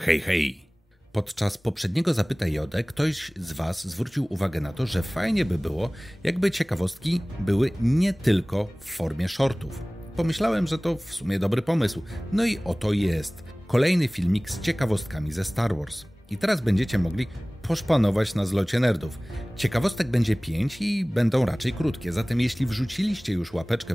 Hej, hej! Podczas poprzedniego Zapytaj Jodę ktoś z Was zwrócił uwagę na to, że fajnie by było, jakby ciekawostki były nie tylko w formie shortów. Pomyślałem, że to w sumie dobry pomysł. No i oto jest. Kolejny filmik z ciekawostkami ze Star Wars. I teraz będziecie mogli poszpanować na zlocie nerdów. Ciekawostek będzie 5 i będą raczej krótkie, zatem jeśli wrzuciliście już łapeczkę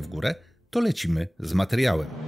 w górę, to lecimy z materiałem.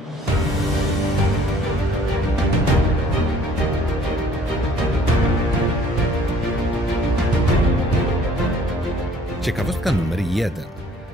Ciekawostka numer 1.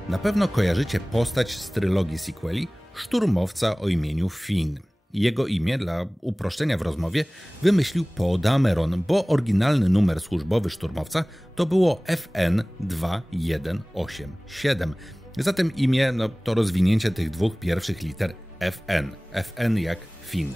Na pewno kojarzycie postać z trylogii sequeli szturmowca o imieniu Finn. Jego imię, dla uproszczenia w rozmowie, wymyślił Poe Dameron, bo oryginalny numer służbowy szturmowca to było FN 2187. Zatem imię no, to rozwinięcie tych dwóch pierwszych liter FN. FN jak Finn.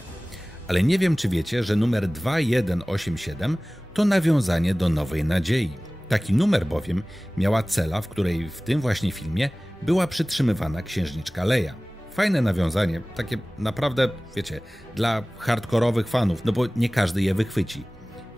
Ale nie wiem, czy wiecie, że numer 2187 to nawiązanie do Nowej Nadziei. Taki numer bowiem miała cela, w której w tym właśnie filmie była przytrzymywana księżniczka Leia. Fajne nawiązanie, takie naprawdę, wiecie, dla hardkorowych fanów, no bo nie każdy je wychwyci.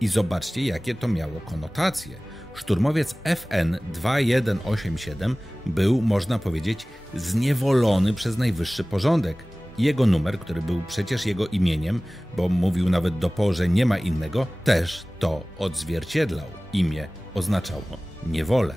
I zobaczcie, jakie to miało konotacje. Szturmowiec FN 2187 był, można powiedzieć, zniewolony przez najwyższy porządek. Jego numer, który był przecież jego imieniem, bo mówił nawet do Po, że nie ma innego, też to odzwierciedlał. Imię oznaczało niewolę.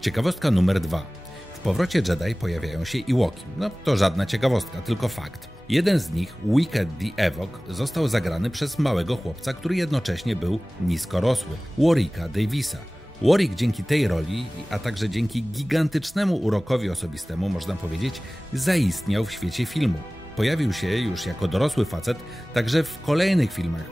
Ciekawostka numer dwa. W powrocie Jedi pojawiają się Iwoki. No to żadna ciekawostka, tylko fakt. Jeden z nich, Wicked the Ewok, został zagrany przez małego chłopca, który jednocześnie był niskorosły, Warwicka Davisa. Warwick dzięki tej roli, a także dzięki gigantycznemu urokowi osobistemu, można powiedzieć, zaistniał w świecie filmu. Pojawił się już jako dorosły facet także w kolejnych filmach,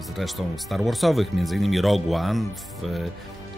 zresztą Star Warsowych, m.in. Rogue One, w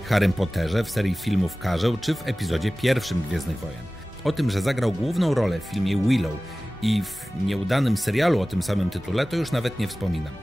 Harrym Potterze, w serii filmów Karzeł czy w epizodzie pierwszym Gwiezdnych Wojen. O tym, że zagrał główną rolę w filmie Willow i w nieudanym serialu o tym samym tytule, to już nawet nie wspominam.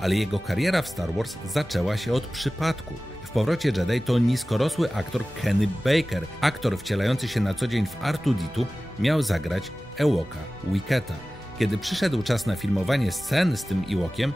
Ale jego kariera w Star Wars zaczęła się od przypadku. W powrocie Jedi to niskorosły aktor Kenny Baker. Aktor wcielający się na co dzień w R2D2 miał zagrać Ewoka Wicketa. Kiedy przyszedł czas na filmowanie scen z tym Ewokiem,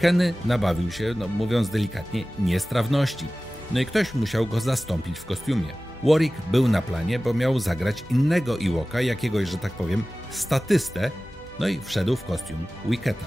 Kenny nabawił się, no mówiąc delikatnie, niestrawności. No i ktoś musiał go zastąpić w kostiumie. Warwick był na planie, bo miał zagrać innego Ewoka, jakiegoś, że tak powiem, statystę, no i wszedł w kostium Wicketa.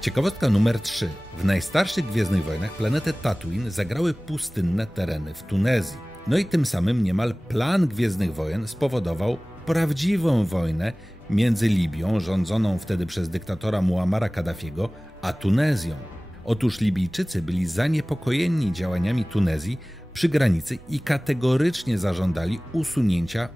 Ciekawostka numer 3. W najstarszych Gwiezdnych Wojnach planetę Tatooine zagrały pustynne tereny w Tunezji. No i tym samym niemal plan Gwiezdnych Wojen spowodował prawdziwą wojnę między Libią, rządzoną wtedy przez dyktatora Muamara Kaddafiego, a Tunezją. Otóż Libijczycy byli zaniepokojeni działaniami Tunezji przy granicy i kategorycznie zażądali usunięcia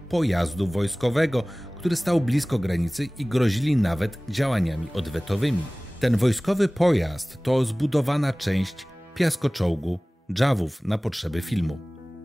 pojazdu wojskowego, który stał blisko granicy i grozili nawet działaniami odwetowymi. Ten wojskowy pojazd to zbudowana część piaskoczołgu Dżawów na potrzeby filmu.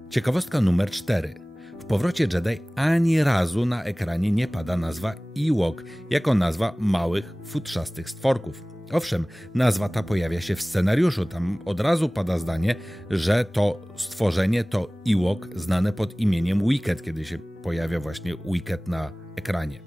Ciekawostka numer 4. W powrocie Jedi ani razu na ekranie nie pada nazwa Ewok jako nazwa małych, futrzastych stworków. Owszem, nazwa ta pojawia się w scenariuszu, tam od razu pada zdanie, że to stworzenie to Ewok znane pod imieniem Wicked, kiedy się pojawia właśnie Wicked na ekranie.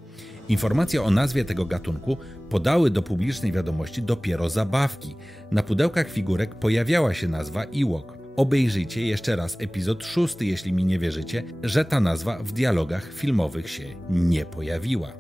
Informacje o nazwie tego gatunku podały do publicznej wiadomości dopiero zabawki. Na pudełkach figurek pojawiała się nazwa Ewok. Obejrzyjcie jeszcze raz epizod szósty, jeśli mi nie wierzycie, że ta nazwa w dialogach filmowych się nie pojawiła.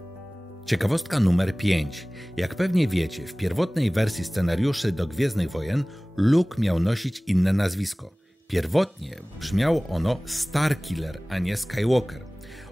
Ciekawostka numer 5. Jak pewnie wiecie, w pierwotnej wersji scenariuszy do Gwiezdnych Wojen Luke miał nosić inne nazwisko. Pierwotnie brzmiało ono Starkiller, a nie Skywalker.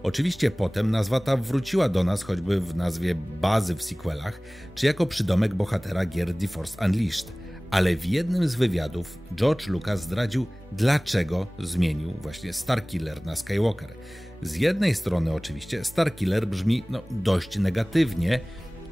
Oczywiście potem nazwa ta wróciła do nas choćby w nazwie bazy w sequelach, czy jako przydomek bohatera gier The Force Unleashed. Ale w jednym z wywiadów George Lucas zdradził, dlaczego zmienił właśnie Starkiller na Skywalker. Z jednej strony oczywiście Starkiller brzmi no, dość negatywnie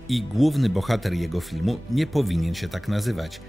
i główny bohater jego filmu nie powinien się tak nazywać,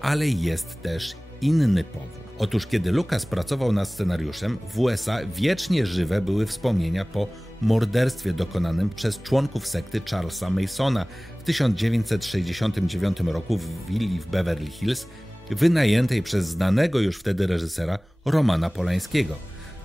ale jest też inny powód. Otóż kiedy Lucas pracował nad scenariuszem, w USA wiecznie żywe były wspomnienia po morderstwie dokonanym przez członków sekty Charlesa Masona w 1969 roku w willi w Beverly Hills, wynajętej przez znanego już wtedy reżysera Romana Polańskiego.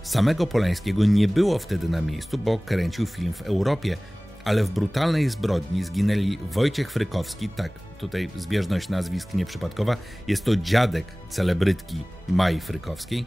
Samego Polańskiego nie było wtedy na miejscu, bo kręcił film w Europie, ale w brutalnej zbrodni zginęli Wojciech Frykowski, tak, tutaj zbieżność nazwisk nieprzypadkowa, jest to dziadek celebrytki Mai Frykowskiej,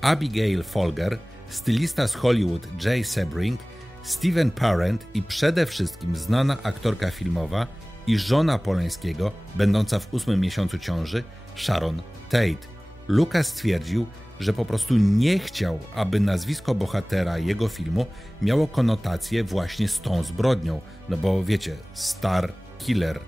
Abigail Folger, stylista z Hollywood Jay Sebring, Steven Parent i przede wszystkim znana aktorka filmowa i żona Polańskiego, będąca w ósmym miesiącu ciąży, Sharon Tate. Lucas stwierdził, że po prostu nie chciał, aby nazwisko bohatera jego filmu miało konotację właśnie z tą zbrodnią. No bo wiecie, Star Killer,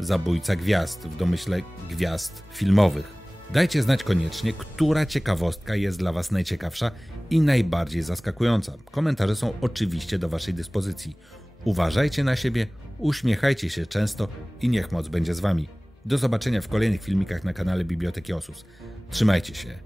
zabójca gwiazd, w domyśle gwiazd filmowych. Dajcie znać koniecznie, która ciekawostka jest dla Was najciekawsza i najbardziej zaskakująca. Komentarze są oczywiście do Waszej dyspozycji. Uważajcie na siebie, uśmiechajcie się często i niech moc będzie z Wami. Do zobaczenia w kolejnych filmikach na kanale Biblioteki Osus. Trzymajcie się.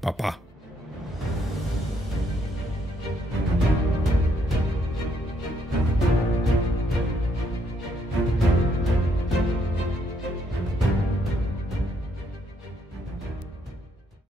Pa pa.